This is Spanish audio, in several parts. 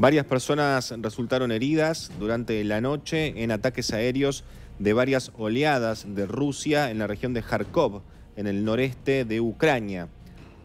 Varias personas resultaron heridas durante la noche en ataques aéreos de varias oleadas de Rusia en la región de Kharkov, en el noreste de Ucrania.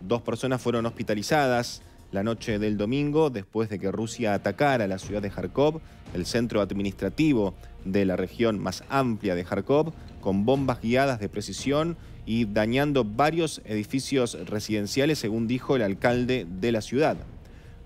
Dos personas fueron hospitalizadas la noche del domingo después de que Rusia atacara la ciudad de Kharkov, el centro administrativo de la región más amplia de Kharkov, con bombas guiadas de precisión y dañando varios edificios residenciales, según dijo el alcalde de la ciudad.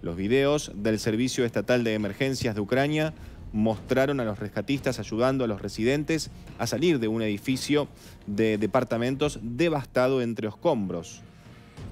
Los videos del Servicio Estatal de Emergencias de Ucrania mostraron a los rescatistas ayudando a los residentes a salir de un edificio de departamentos devastado entre escombros.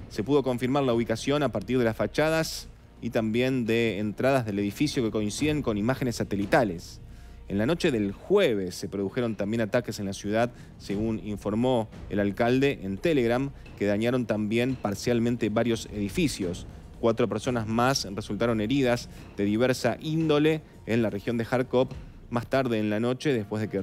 Se pudo confirmar la ubicación a partir de las fachadas y también de entradas del edificio que coinciden con imágenes satelitales. En la noche del jueves se produjeron también ataques en la ciudad, según informó el alcalde en Telegram, que dañaron también parcialmente varios edificios. Cuatro personas más resultaron heridas de diversa índole en la región de Kharkov más tarde en la noche después de que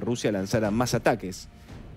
Rusia lanzara más ataques.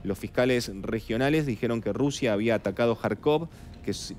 Los fiscales regionales dijeron que Rusia había atacado Kharkov,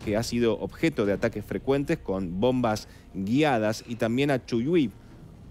que, ha sido objeto de ataques frecuentes con bombas guiadas, y también a Chuyuy,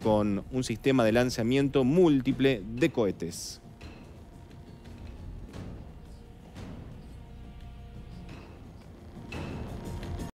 con un sistema de lanzamiento múltiple de cohetes.